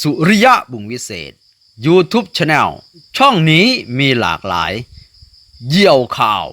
สุริยะบุงวิเศษ YouTube Channel ช่องนี้มีหลากหลาย เยี่ยวข่าว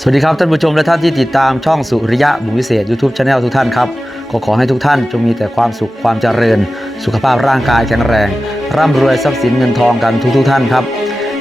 สวัสดีครับท่านผู้ชมและท่านที่ติดตามช่องสุริยะบุงวิเศษ YouTube Channel ทุกท่านครับขอขอให้ทุกท่านจงมีแต่ความสุขความเจริญ สุขภาพร่างกายแข็งแรง ร่ำรวยทรัพย์สินเงินทองกันทุกทุกท่านครับ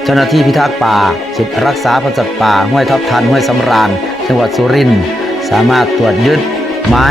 เจ้าหน้าที่พิทักษ์ป่าเขตรักษาพันธุ์สัตว์ป่าห้วยทับทันห้วยสำราญจังหวัดสุรินทร์สามารถตรวจยึด ไม้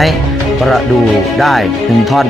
ประดู่ได้หนึ่งท่อน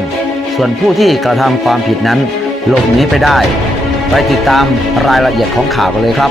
ส่วนผู้ที่กระทำความผิดนั้นหลบหนีไปได้ ไปติดตามรายละเอียดของข่าวกันเลยครับ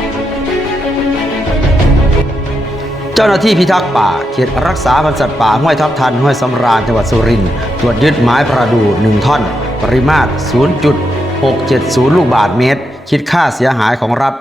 เจ้าหน้าที่พิทักษ์ป่า เขตรักษาพันธุ์สัตว์ป่าห้วยทับทันห้วยสำราญจังหวัดสุรินทร์ตรวจยึดไม้ประดู่1ท่อน ปริมาตร 670 ลูกบาทเมตร คิดค่าเสียหายของรัฐ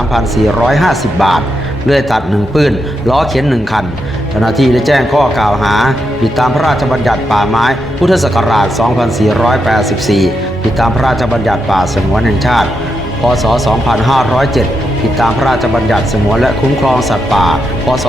23,450 บาท เลื่อยตัด 1 ปื้น ล้อเข็น 1 คันเจ้าหน้าที่ได้แจ้งข้อกล่าวหา ผิดตามพระราชบัญญัติป่าไม้ พุทธศักราช 2484 ผิดตามพระราชบัญญัติป่าสงวนแห่งชาติ พศ 2507 ผิดตามพระราชบัญญัติสงวนและคุ้มครองสัตว์ป่า พศ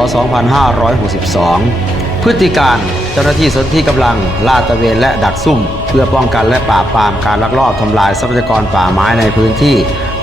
2562 พฤติการเจ้าหน้าที่สนที่กำลังลาดตระเวนและดักซุ่ม เพื่อป้องกันและปราบปรามการลักลอบทำลายทรัพยากรป่าไม้ในพื้นที่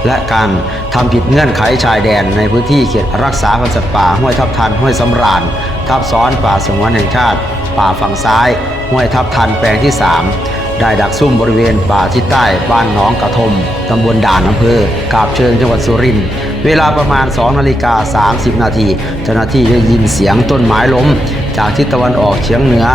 และการทำผิดเงื่อนไขชายแดนในพื้นที่เขตรักษาพันธุ์สัตว์ป่าห้วยทับทันห้วยสำราญทับซ้อนป่าสงวนแห่งชาติ ป่าฝั่งซ้ายห้วยทับทันแปลงที่ 3ได้ดักซุ่มบริเวณป่าทิศใต้บ้านหนองกระทม ตำบลด่านอำเภอกาบเชิงจังหวัดสุรินทร์เวลาประมาณ 2 นาฬิกา 30 นาทีเจ้าหน้าที่ได้ยินเสียงต้นไม้ล้ม จากทิศตะวันออกเฉียงเหนือ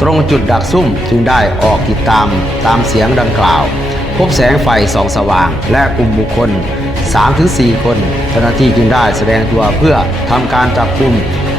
ตรงจุดดักซุ่มจึงได้ออกติดตามตามเสียงดังกล่าว พบแสงไฟสองสว่าง และกลุ่มบุคคล 3-4 คนเจ้าหน้าที่จึงได้แสดงตัวเพื่อทำการจับกุม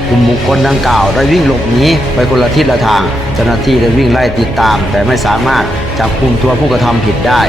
กลุ่มบุคคลดังกล่าวได้วิ่งหลบหนีไปคนละทิศละทาง เจ้าหน้าที่ได้วิ่งไล่ติดตาม แต่ไม่สามารถจับกลุ่มตัวผู้กระทำผิดได้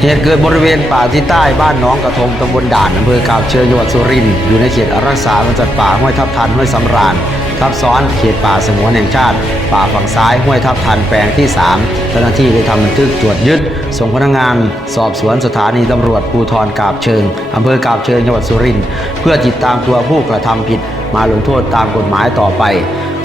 เหตุเกิดบริเวณป่าที่ใต้บ้านน้องกระทงตำบลด่านอำเภอกาบเชิงจังหวัดสุรินทร์อยู่ในเขตรักษาพันธุ์สัตว์ป่าห้วยทับทันห้วยสำราญ ทับซ้อนเขตป่าสงวนแห่งชาติ ป่าฝั่งซ้ายห้วยทับทันแปลงที่ 3 เจ้าหน้าที่ได้ทำบันทึกตรวจยึด ส่งพนักงาน สอบสวนสถานีตำรวจภูธรกาบเชิงอำเภอกาบเชิงจังหวัดสุรินทร์เพื่อติดตามตัวผู้กระทำผิดมาลงโทษตามกฎหมายต่อไป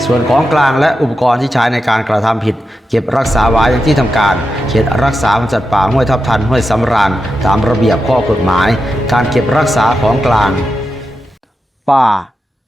ส่วนของกลางและอุปกรณ์ที่ใช้ในการกระทำผิด เก็บรักษาไว้ที่ทำการ เขตรักษาพันธุ์สัตว์ป่าห้วยทับทันห้วยสำราญตามระเบียบข้อกฎหมาย การเก็บรักษาของกลาง ป่า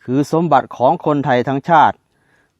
คือสมบัติของคนไทยทั้งชาติ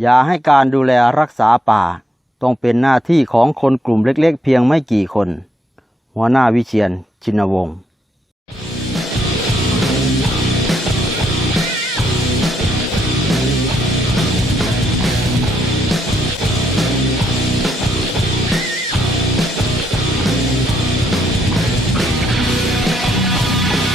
อย่าให้การดูแลรักษาป่า ต้องเป็นหน้าที่ของคนกลุ่มเล็กๆ เพียงไม่กี่คน หัวหน้าวิเชียนชินวงศ์